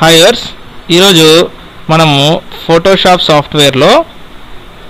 హాయర్స్ ఈరోజు మనము ఫోటోషాప్ సాఫ్ట్వేర్లో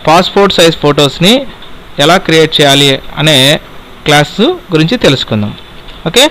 పాస్పోర్ట్ సైజ్ ఫొటోస్ని ఎలా క్రియేట్ చేయాలి అనే క్లాస్ గురించి తెలుసుకుందాం. ఓకే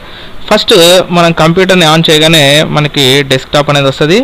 ఫస్ట్ మనం కంప్యూటర్ని ఆన్ చేయగానే మనకి డెస్క్టాప్ అనేది వస్తుంది.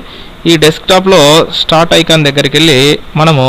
ఈ డెస్క్టాప్లో స్టార్ట్ ఐకాన్ దగ్గరికి వెళ్ళి మనము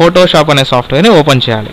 ఫోటోషాప్ అనే సాఫ్ట్వేర్ని ఓపెన్ చేయాలి.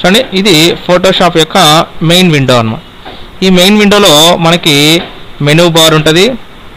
చూడండి ఇది ఫోటోషాప్ యొక్క మెయిన్ విండో అనమాట ఈ మెయిన్ విండోలో మనకి మెనూ బార్ ఉంటుంది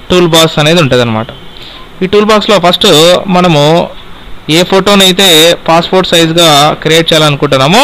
టూల్ బాక్స్ అనేది ఉంటుంది అనమాట ఈ టూల్ బాక్స్లో ఫస్ట్ మనము ఏ ఫోటోని అయితే పాస్పోర్ట్ సైజ్గా క్రియేట్ చేయాలనుకుంటున్నామో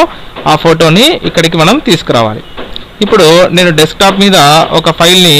ఆ ఫోటోని ఇక్కడికి మనం తీసుకురావాలి. ఇప్పుడు నేను డెస్క్టాప్ మీద ఒక ఫైల్ని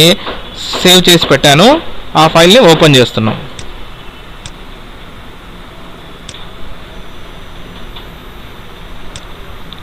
సేవ్ చేసి పెట్టాను. ఆ ఫైల్ని ఓపెన్ చేస్తున్నాం.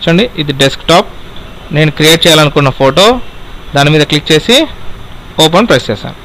చూడండి ఇది డెస్క్టాప్ నేను క్రియేట్ చేయాలనుకున్న ఫోటో దాని మీద క్లిక్ చేసి ఓపెన్ ప్రెస్ చేశాను.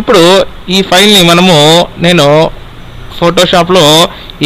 ఇప్పుడు ఈ ఫైల్ని మనము నేను ఫోటోషాప్లో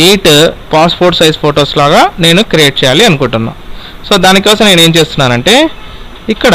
ఎయిట్ పాస్పోర్ట్ సైజ్ ఫొటోస్ లాగా నేను క్రియేట్ చేయాలి అనుకుంటున్నా. సో దానికోసం నేను ఏం చేస్తున్నానంటే ఇక్కడ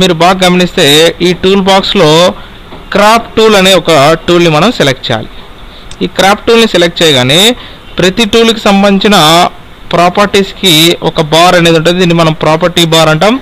మీరు బాగా గమనిస్తే ఈ టూల్ బాక్స్లో క్రాప్ టూల్ అనే ఒక టూల్ని మనం సెలెక్ట్ చేయాలి. ఈ క్రాప్ టూల్ని సెలెక్ట్ చేయగానే ప్రతి టూల్కి సంబంధించిన ప్రాపర్టీస్కి ఒక బార్ అనేది ఉంటుంది. దీన్ని మనం ప్రాపర్టీ బార్ అంటాం.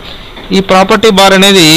ఈ ప్రాపర్టీ బార్ అనేది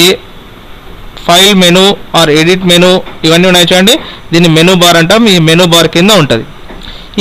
file menu or edit menu ఇవన్నీ ఉన్నాయి చూడండి. దీన్ని మెనూ బార్ అంటాం. ఈ మెనూ బార్ కింద ఉంటుంది.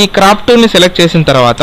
ఈ క్రాప్ టూల్ని సెలెక్ట్ చేసిన తర్వాత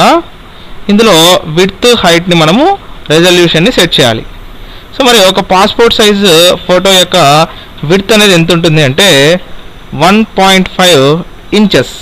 ఇందులో విడ్త్ హైట్ని మనము రెజల్యూషన్ని సెట్ చేయాలి. సో మరి ఒక పాస్పోర్ట్ సైజు ఫోటో యొక్క విడ్త్ అనేది ఎంత ఉంటుంది అంటే one point five inches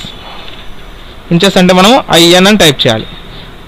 inches అంటే మనం ఐఎన్ అని టైప్ చేయాలి.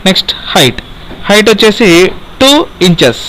Next height. హైట్ వచ్చేసి two inches.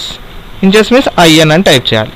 Inches means IN అని టైప్ చేయాలి.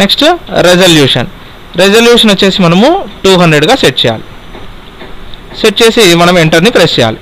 నెక్స్ట్ రెజల్యూషన్ రెజల్యూషన్ వచ్చేసి మనము టూ హండ్రెడ్గా సెట్ చేయాలి. సెట్ చేసి మనం ఎంటర్ని ప్రెస్ చేయాలి.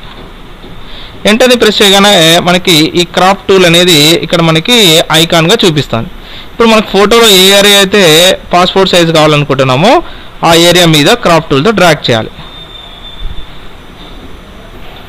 ఎంటర్ని ప్రెస్ చేయగానే మనకి ఈ క్రాప్ టూల్ అనేది ఇక్కడ మనకి ఐకాన్గా చూపిస్తుంది ఇప్పుడు మనకు ఫోటోలో ఏ ఏరియా అయితే పాస్పోర్ట్ సైజ్ కావాలనుకుంటున్నామో ఆ ఏరియా మీద క్రాప్ టూల్తో డ్రాక్ చేయాలి.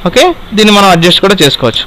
ఓకే? దీన్ని మనం అడ్జస్ట్ కూడా చేసుకోవచ్చు.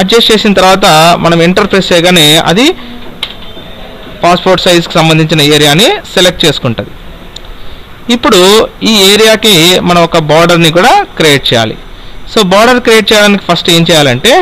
అడ్జస్ట్ చేసిన తర్వాత మనం ఎంటర్ ప్రెస్ చేయగానే అది పాస్పోర్ట్ సైజ్కి సంబంధించిన ఏరియాని సెలెక్ట్ చేసుకుంటుంది. ఇప్పుడు ఈ ఏరియాకి మనం ఒక బార్డర్ని కూడా క్రియేట్ చేయాలి. సో బార్డర్ క్రియేట్ చేయడానికి ఫస్ట్ ఏం చేయాలంటే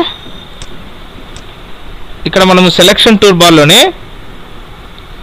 ఇక్కడ మనము సెలెక్షన్ టూర్ బార్లోనే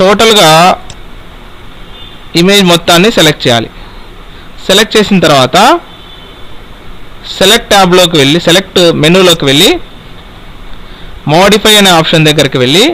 టోటల్గా ఇమేజ్ మొత్తాన్ని సెలెక్ట్ చేయాలి. సెలెక్ట్ చేసిన తర్వాత సెలెక్ట్ ట్యాబ్లోకి వెళ్ళి సెలెక్ట్ మెనూలోకి వెళ్ళి మోడిఫై అనే ఆప్షన్ దగ్గరికి వెళ్ళి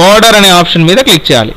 బార్డర్ అనే ఆప్షన్ మీద క్లిక్ చేయాలి.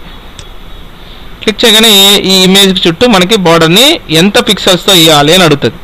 క్లిక్ చేయగానే ఈ ఇమేజ్ చుట్టూ మనకి బార్డర్ని ఎంత పిక్సెల్స్తో ఇవ్వాలి అని అడుగుతుంది.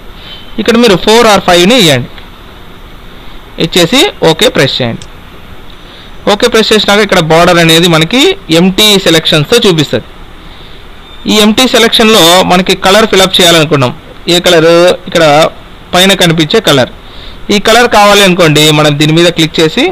ఇక్కడ మీరు ఫోర్ ఆర్ ఫైవ్ని ఇవ్వండి ఇచ్చేసి ఓకే ప్రెస్ చేయండి. ఓకే ప్రెస్ చేసినాక ఇక్కడ బార్డర్ అనేది మనకి ఎంటీ సెలెక్షన్స్తో చూపిస్తుంది. ఈ ఎంటీ సెలెక్షన్లో మనకి కలర్ ఫిలప్ చేయాలనుకున్నాం. ఏ కలరు? ఇక్కడ పైన కనిపించే కలర్. ఈ కలర్ కావాలి అనుకోండి మనం దీని మీద క్లిక్ చేసి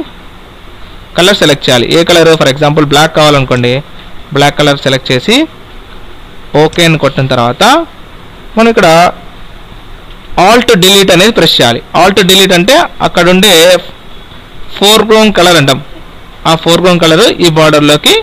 కలర్ సెలెక్ట్ చేయాలి. ఏ కలర్? ఫర్ ఎగ్జాంపుల్ బ్లాక్ కావాలనుకోండి బ్లాక్ కలర్ సెలెక్ట్ చేసి ఓకే అని కొట్టిన తర్వాత మనం ఇక్కడ ఆల్ట్ డిలీట్ అనేది ప్రెస్ చేయాలి. ఆల్ట్ డిలీట్ అంటే అక్కడ ఉండే ఫోర్ గ్రౌండ్ కలర్ అంటాం. ఆ ఫోర్ గ్రౌండ్ కలర్ ఈ బార్డర్లోకి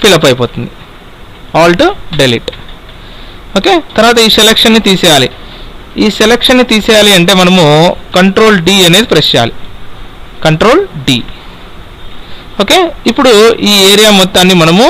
ఫిలప్ అయిపోతుంది. Alt delete. ఓకే? తర్వాత ఈ సెలెక్షన్ని తీసేయాలి. ఈ సెలక్షన్ని తీసేయాలి అంటే మనము కంట్రోల్ డి అనేది ప్రెస్ చేయాలి. కంట్రోల్ డి ఓకే ఇప్పుడు ఈ ఏరియా మొత్తాన్ని మనము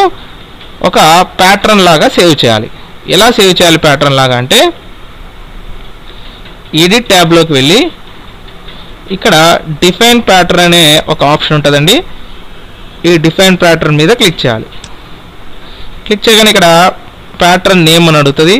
ఒక ప్యాటర్న్ లాగా సేవ్ చేయాలి. ఎలా సేవ్ చేయాలి ప్యాటర్న్ లాగా అంటే ఎడిట్ ట్యాబ్లోకి వెళ్ళి ఇక్కడ డిఫైన్ ప్యాటర్న్ అనే ఒక ఆప్షన్ ఉంటుందండి. ఈ డిఫైన్ ప్యాటర్న్ మీద క్లిక్ చేయాలి. క్లిక్ చేయగానే ఇక్కడ ప్యాటర్న్ నేమ్ అని అడుగుతుంది.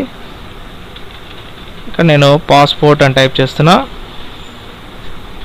ఇక్కడ నేను పాస్పోర్ట్ అని టైప్ చేస్తున్నా.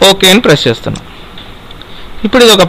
ఓకే అని ప్రెస్ చేస్తున్నా. ఇప్పుడు ఇది ఒక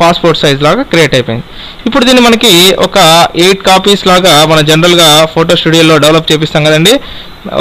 పాస్పోర్ట్ సైజ్ లాగా క్రియేట్ అయిపోయింది. ఇప్పుడు దీన్ని మనకి ఒక ఎయిట్ కాపీస్ లాగా మన జనరల్గా ఫోటో స్టూడియోలో డెవలప్ చేపిస్తాం కదండి.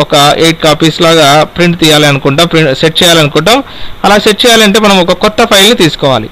ఒక ఎయిట్ కాపీస్ లాగా ప్రింట్ తీయాలి అనుకుంటాం ప్రింట్ సెట్ చేయాలనుకుంటాం అలా సెట్ చేయాలంటే మనం ఒక కొత్త ఫైల్ని తీసుకోవాలి.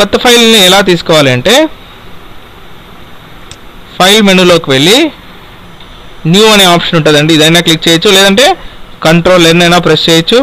కొత్త ఫైల్ని ఎలా తీసుకోవాలి అంటే ఫైల్ మెనూలోకి వెళ్ళి న్యూ అనే ఆప్షన్ ఉంటుందండి. ఇదైనా క్లిక్ చేయొచ్చు. లేదంటే కంట్రోల్ ఎన్ అయినా ప్రెస్ చేయొచ్చు.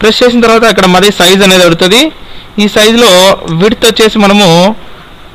ప్రెస్ చేసిన తర్వాత అక్కడ మరి సైజ్ అనేది అడుగుతుంది. ఈ సైజులో విడ్త్ వచ్చేసి మనము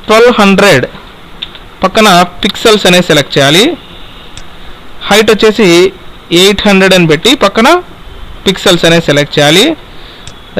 ట్వెల్వ్ హండ్రెడ్ పక్కన పిక్సెల్స్ అనేది సెలెక్ట్ చేయాలి. హైట్ వచ్చేసి ఎయిట్ హండ్రెడ్ అని పెట్టి పక్కన పిక్సెల్స్ అనేది సెలెక్ట్ చేయాలి.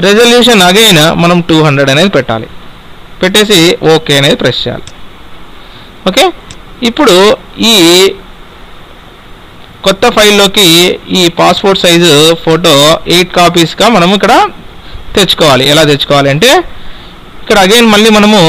రెజల్యూషన్ అగైన్ మనం టూ హండ్రెడ్ అనేది పెట్టాలి. పెట్టేసి ఓకే అనేది ప్రెస్ చేయాలి. ఓకే ఇప్పుడు ఈ కొత్త ఫైల్లోకి ఈ పాస్పోర్ట్ సైజు ఫోటో ఎయిట్ కాపీస్గా మనం ఇక్కడ తెచ్చుకోవాలి. ఎలా తెచ్చుకోవాలి అంటే ఇక్కడ అగైన్ మళ్ళీ మనము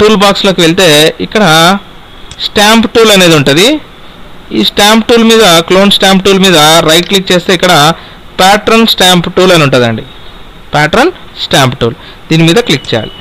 టూల్ బాక్స్లోకి వెళ్తే ఇక్కడ స్టాంప్ టూల్ అనేది ఉంటుంది. ఈ స్టాంప్ టూల్ మీద క్లోన్ స్టాంప్ టూల్ మీద రైట్ క్లిక్ చేస్తే ఇక్కడ ప్యాట్రన్ స్టాంప్ టూల్ అని ఉంటుందండి. Pattern stamp tool. దీని మీద క్లిక్ చేయాలి.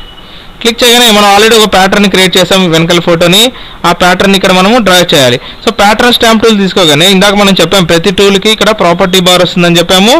క్లిక్ చేయగానే మనం ఆల్రెడీ ఒక ప్యాటర్న్ క్రియేట్ చేసాం వెనకాల ఫోటోని ఆ ప్యాటర్న్ ఇక్కడ మనము డ్రా చేయాలి. సో ప్యాటర్న్ స్టాంప్ టూల్ తీసుకోగానే ఇందాక మనం చెప్పాం ప్రతి టూల్కి ఇక్కడ ప్రాపర్టీ బార్ వస్తుందని చెప్పాము.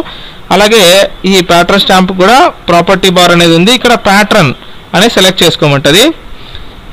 అలాగే ఈ ప్యాటర్న్ స్టాంప్ కూడా ప్రాపర్టీ బార్ అనేది ఉంది. ఇక్కడ ప్యాటర్న్ అనేది సెలెక్ట్ చేసుకోమంటుంది.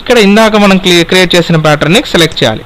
ఇక్కడ ఇందాక మనం క్రియేట్ చేసిన ప్యాటర్న్ని సెలెక్ట్ చేయాలి.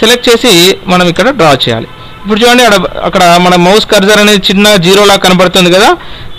సెలెక్ట్ చేసి మనం ఇక్కడ డ్రా చేయాలి. ఇప్పుడు చూడండి అక్కడ అక్కడ మన మౌస్ కర్జర్ అనేది చిన్న జీరోలా కనబడుతుంది కదా?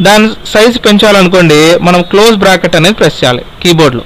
దాని సైజ్ పెంచాలనుకోండి మనం క్లోజ్ బ్రాకెట్ అనేది ప్రెస్ చేయాలి కీబోర్డ్లో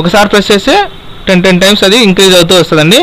ఒకసారి ప్రెస్ చేస్తే టెన్ టెన్ టైమ్స్ అది ఇంక్రీజ్ అవుతూ వస్తుందండి.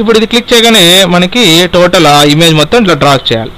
ఇప్పుడు ఇది క్లిక్ చేయగానే మనకి టోటల్ ఆ ఇమేజ్ మొత్తం ఇట్లా డ్రా చేయాలి.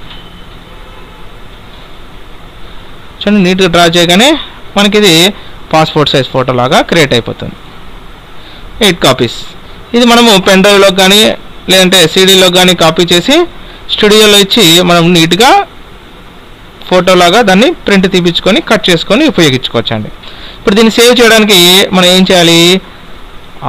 చూడండి నీట్గా డ్రా చేయగానే మనకి ఇది పాస్పోర్ట్ సైజ్ ఫోటో లాగా క్రియేట్ అయిపోతుంది. ఎయిట్ కాపీస్ ఇది మనము పెన్ డ్రైవ్లో కానీ లేదంటే సీడీలో కానీ కాపీ చేసి స్టూడియోలో ఇచ్చి మనం నీట్గా ఫోటోలాగా దాన్ని ప్రింట్ తీపించుకొని కట్ చేసుకొని ఉపయోగించుకోవచ్చు అండి ఇప్పుడు దీన్ని సేవ్ చేయడానికి మనం ఏం చేయాలి?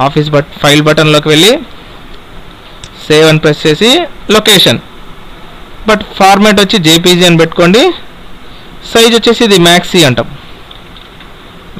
ఆఫీస్ బట్ ఫైల్ బటన్లోకి వెళ్ళి సేవ్ అని ప్రెస్ చేసి లొకేషన్ బట్ ఫార్మాట్ వచ్చి జేపీజీ అని పెట్టుకోండి. సైజ్ వచ్చేసి ఇది మ్యాక్సీ అంటాం.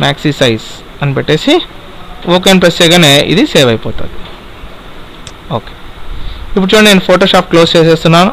మ్యాక్సీ సైజ్ అని పెట్టేసి ఓకే అని ప్రెస్ చేయగానే ఇది సేవ్ అయిపోతుంది. ఓకే ఇప్పుడు చూడండి నేను ఫోటోషాప్ క్లోజ్ చేసేస్తున్నాను.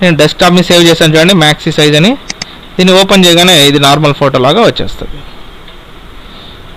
నేను డెస్క్టాప్ని సేవ్ చేశాను చూడండి మ్యాక్సీ సైజ్ అని. దీన్ని ఓపెన్ చేయగానే ఇది నార్మల్ ఫోటో లాగా వచ్చేస్తుంది.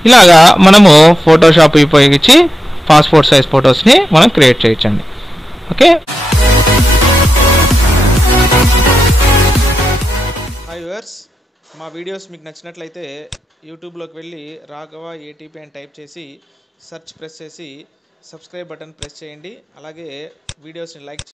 ఇలాగా మనము ఫోటోషాప్ ఉపయోగించి పాస్పోర్ట్ సైజ్ ఫొటోస్ని మనం క్రియేట్ చేయొచ్చండి. ఓకే హాయ్ వ్యూవర్స్ మా వీడియోస్ మీకు నచ్చినట్లయితే యూట్యూబ్లోకి వెళ్ళి రాఘవ ఏటీపీ అని టైప్ చేసి సెర్చ్ ప్రెస్ చేసి సబ్స్క్రైబ్ బటన్ ప్రెస్ చేయండి. అలాగే వీడియోస్ని లైక్